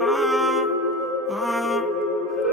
Ah, ah.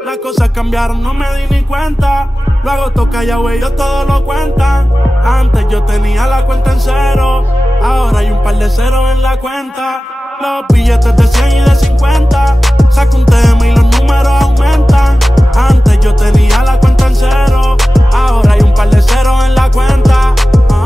Las cosas cambiaron, no me di ni cuenta. Luego hago toca y ellos todo lo cuentan. Antes yo tenía la cuenta en cero, ahora hay un par de ceros en la cuenta. Los billetes de 100 y de 50, saco un tema y los números aumentan. Antes yo tenía la cuenta en cero, ahora hay un par de ceros en la cuenta.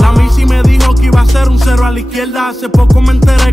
La Missy me dijo que iba a ser un cero a la izquierda, hace poco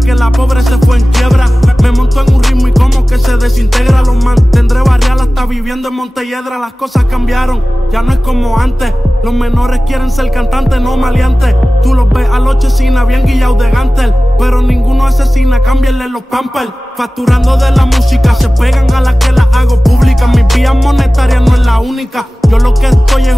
que la pobre se fue en quiebra. Me montó en un ritmo y como que se desintegra. Los mantendré barrial hasta viviendo en Montelledra. Las cosas cambiaron, ya no es como antes. Los menores quieren ser cantantes, no maleantes. Tú los ves a los chesina bien guillados de gantel. Pero ninguno asesina, cámbienle los pampers. Facturando de la música, se pegan a las que las hago públicas. Mi vía monetaria no es la única. Yo lo que estoy es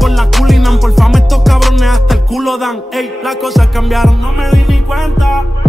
por la culinan. Por fama estos cabrones hasta el culo dan. Ey, las cosas cambiaron, no me di ni cuenta.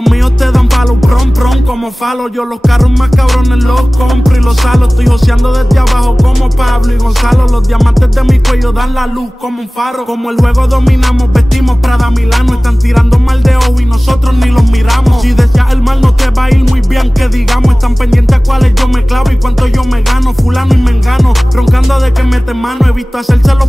Los míos te dan palo, prom, prom, como falo. Yo los carros más cabrones los compro y los salo. Estoy joseando desde abajo como Pablo y Gonzalo. Los diamantes de mi cuello dan la luz como un faro. Como el juego dominamos, vestimos Prada Milano. Están tirando mal de ojo y nosotros ni los miramos. Si deseas el mal, no te va a ir muy bien, que digamos. Están pendientes a cuáles yo me clavo y cuánto yo me gano. Fulano y me engano, roncando de que mete mano. He visto hacerse los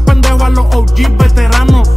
pendejos a los OG veteranos.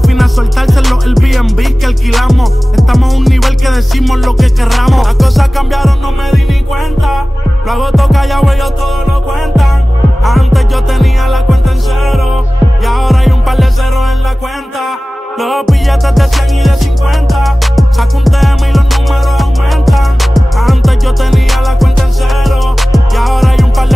Los billetes de 100 y de 50. Saco un tema y lo